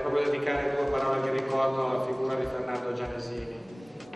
Proprio dedicare due parole di ricordo alla figura di Fernando Gianesini,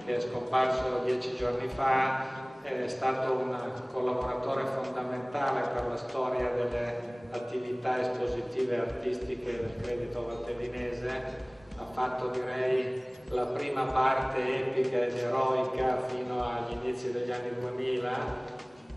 che è scomparso dieci giorni fa, è stato un collaboratore fondamentale per la storia delle attività espositive artistiche del credito valtellinese, ha fatto direi la prima parte epica ed eroica fino agli inizi degli anni 2000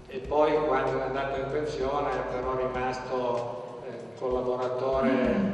e poi quando è andato in pensione è però rimasto eh, collaboratore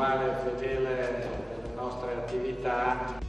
puntuale e fedele delle nostre attività.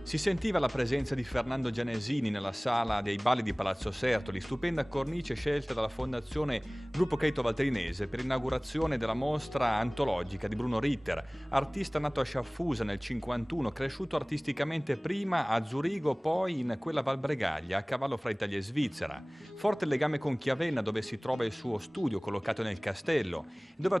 Si sentiva la presenza di Fernando Gianesini nella sala dei balli di Palazzo Sertoli, stupenda cornice scelta dalla Fondazione Gruppo Caito Valterinese per l'inaugurazione della mostra antologica di Bruno Ritter, artista nato a Sciaffusa nel 1951, cresciuto artisticamente prima a Zurigo, poi in quella Valbregaglia, a cavallo fra Italia e Svizzera. Forte legame con Chiavenna, dove si trova il suo studio collocato nel castello, dove ha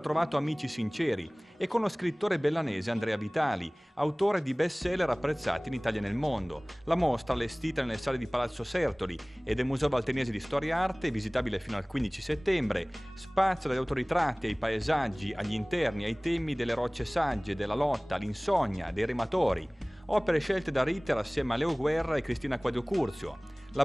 trovato amici sinceri, e con lo scrittore bellanese Andrea Vitali, autore di bestseller apprezzati in Italia l'Italia nel mondo. La mostra, allestita nelle sale di Palazzo Sertoli e del Museo Valtenese di Storia e Arte, visitabile fino al 15 settembre, spazia dagli autoritratti ai paesaggi, agli interni, ai temi delle rocce sagge, della lotta, l'insonnia, dei rematori. Opere scelte da Ritter assieme a Leo Guerra e Cristina Quadio Curzio. La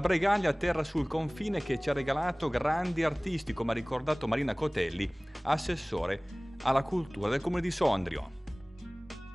Bregaglia atterra sul confine che ci ha regalato grandi artisti, come ha ricordato Marina Cotelli, assessore alla cultura del comune di Sondrio.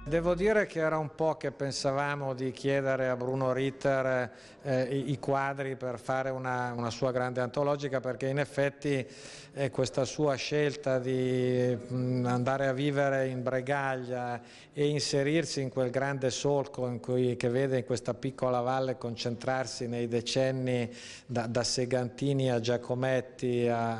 Devo dire che era un po' che pensavamo di chiedere a Bruno Ritter eh, i, quadri per fare una, una, sua grande antologica perché in effetti eh, questa sua scelta di mh, mm, andare a vivere in Bregaglia e inserirsi in quel grande solco in cui, che vede in questa piccola valle concentrarsi nei decenni da, da Segantini a Giacometti a,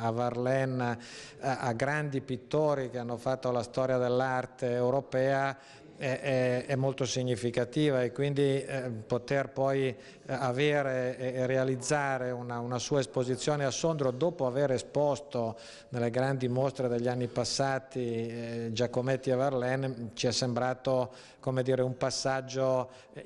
a Varlen a, a grandi pittori che hanno fatto la storia dell'arte europea è, è, è, molto significativa e quindi eh, poter poi eh, avere e realizzare una, una, sua esposizione a Sondro dopo aver esposto nelle grandi mostre degli anni passati eh, Giacometti e Verlaine ci è sembrato come dire, un passaggio eh,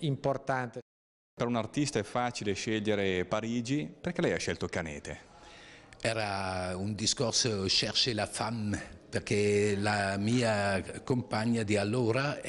importante. Per un artista è facile scegliere Parigi, perché lei ha scelto Canete? Era un discorso chercher la femme perché la mia compagna di allora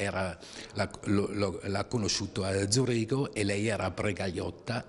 l'ha conosciuto a Zurigo e lei era a Bregagliotta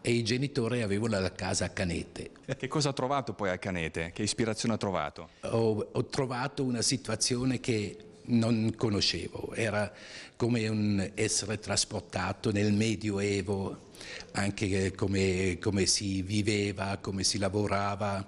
e i genitori avevano la casa a Canete. Che cosa ha trovato poi a Canete? Che ispirazione ha trovato? Ho, ho trovato una situazione che non conoscevo, era come un essere trasportato nel Medioevo, anche come, come si viveva, come si lavorava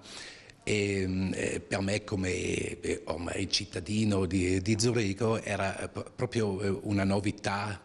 e eh, per me come eh, ormai cittadino di, di Zurigo era proprio eh, una novità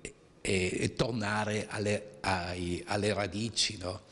e, e tornare alle, ai, alle radici. No?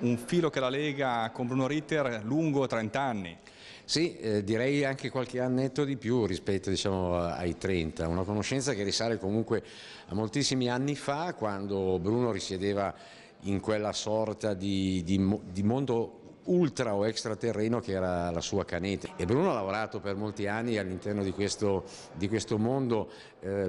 Un filo che la Lega con Bruno Ritter lungo 30 anni. Sì, eh, direi anche qualche annetto di più rispetto diciamo, ai 30, una conoscenza che risale comunque a moltissimi anni fa quando Bruno risiedeva in quella sorta di, di, di mondo ultra o extraterreno che era la sua canete. E Bruno ha lavorato per molti anni all'interno di questo, di questo mondo eh,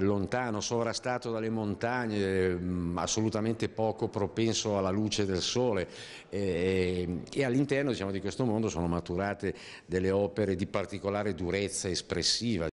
lontano, sovrastato dalle montagne, eh, assolutamente poco propenso alla luce del sole e, e all'interno diciamo, di questo mondo sono maturate delle opere di particolare durezza espressiva.